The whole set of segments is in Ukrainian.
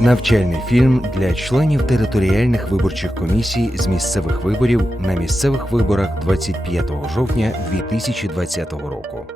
Навчальний фільм для членів територіальних виборчих комісій з місцевих виборів на місцевих виборах 25 жовтня 2020 року.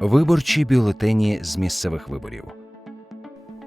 Виборчі бюлетені з місцевих виборів.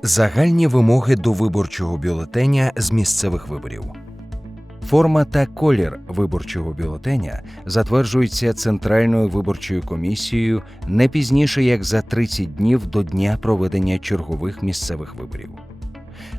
Загальні вимоги до виборчого бюлетеня з місцевих виборів. Форма та колір виборчого бюлетеня затверджуються Центральною виборчою комісією не пізніше як за 30 днів до дня проведення чергових місцевих виборів.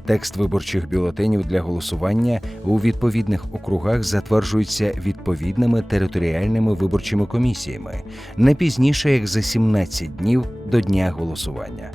Текст виборчих бюлетенів для голосування у відповідних округах затверджується відповідними територіальними виборчими комісіями не пізніше як за 17 днів до дня голосування.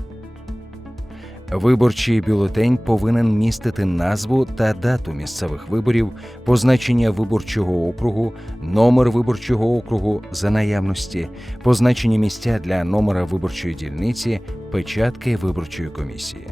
Виборчий бюлетень повинен містити назву та дату місцевих виборів, позначення виборчого округу, номер виборчого округу за наявності, позначені місця для номера виборчої дільниці, печатки виборчої комісії.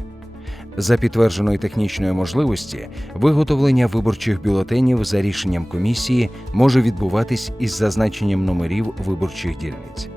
За підтвердженої технічної можливості, виготовлення виборчих бюлетенів за рішенням комісії може відбуватись із зазначенням номерів виборчих дільниць.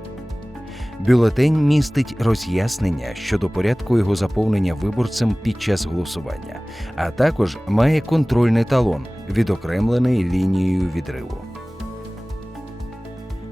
Бюлетень містить роз'яснення щодо порядку його заповнення виборцем під час голосування, а також має контрольний талон, відокремлений лінією відриву.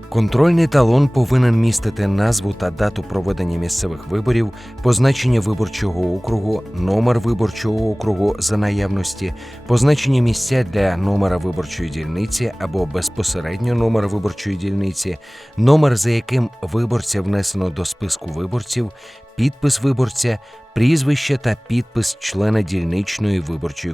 Контрольний талон повинен містити назву та дату проведення місцевих виборів, позначення виборчого округу, номер виборчого округу за наявності, позначені місця для номера виборчої дільниці або безпосередньо номер виборчої дільниці, номер, за яким виборця внесено до списку виборців, підпис виборця, прізвище та підпис члена дільничної виборчої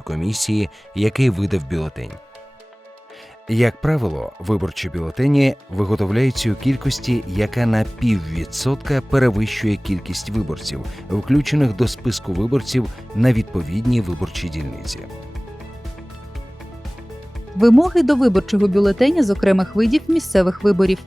комісії, який видав бюлетень. Як правило, виборчі бюлетені виготовляються у кількості, яка на піввідсотка перевищує кількість виборців, включених до списку виборців на відповідній виборчій дільниці. Вимоги до виборчого бюлетеня з окремих видів місцевих виборів.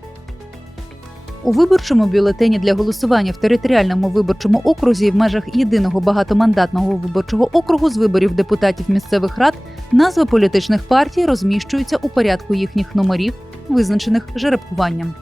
У виборчому бюлетені для голосування в територіальному виборчому окрузі в межах єдиного багатомандатного виборчого округу з виборів депутатів місцевих рад назви політичних партій розміщуються у порядку їхніх номерів, визначених жеребкуванням.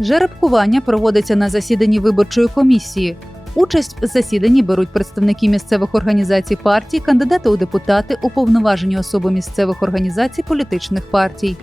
Жеребкування проводиться на засіданні виборчої комісії. Участь в засіданні беруть представники місцевих організацій партій, кандидати у депутати, уповноважені особи місцевих організацій політичних партій.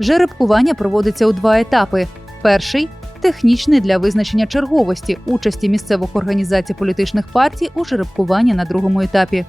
Жеребкування проводиться у два етапи. Перший технічний для визначення черговості участі місцевих організацій політичних партій у жеребкуванні на другому етапі.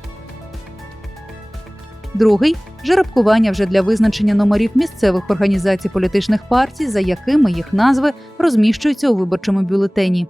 Другий жеребкування вже для визначення номерів місцевих організацій політичних партій, за якими їх назви розміщуються у виборчому бюлетені.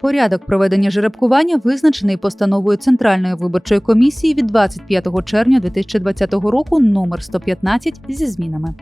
Порядок проведення жеребкування визначений постановою Центральної виборчої комісії від 25 червня 2020 року номер 115 зі змінами.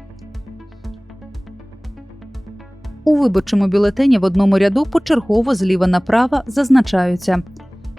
У виборчому бюлетені в одному ряду почергово зліва направо зазначаються.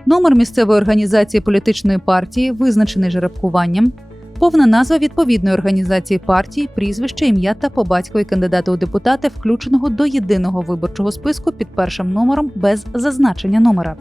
Номер місцевої організації політичної партії, визначений жеребкуванням, повна назва відповідної організації партії, прізвище, ім'я та по батькові кандидата у депутати, включеного до єдиного виборчого списку під першим номером без зазначення номера.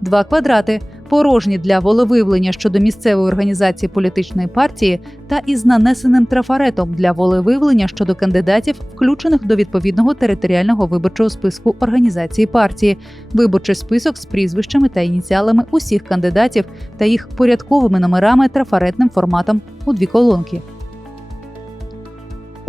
Два квадрати порожні для волевиявлення щодо місцевої організації політичної партії та із нанесеним трафаретом для волевиявлення щодо кандидатів, включених до відповідного територіального виборчого списку організації партії, виборчий список з прізвищами та ініціалами усіх кандидатів та їх порядковими номерами трафаретним форматом у дві колонки.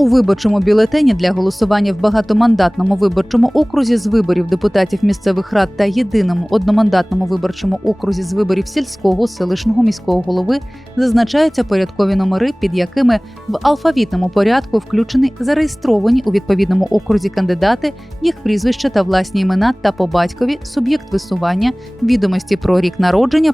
У виборчому бюлетені для голосування в багатомандатному виборчому окрузі з виборів депутатів місцевих рад та єдиному одномандатному виборчому окрузі з виборів сільського, селищного міського голови зазначаються порядкові номери, під якими в алфавітному порядку включені зареєстровані у відповідному окрузі кандидати, їх прізвища та власні імена та по батькові, суб'єкт висування, відомості про рік народження,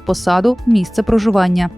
посаду, місце проживання.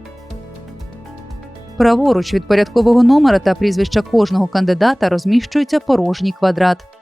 Праворуч від порядкового номера та прізвища кожного кандидата розміщується порожній квадрат.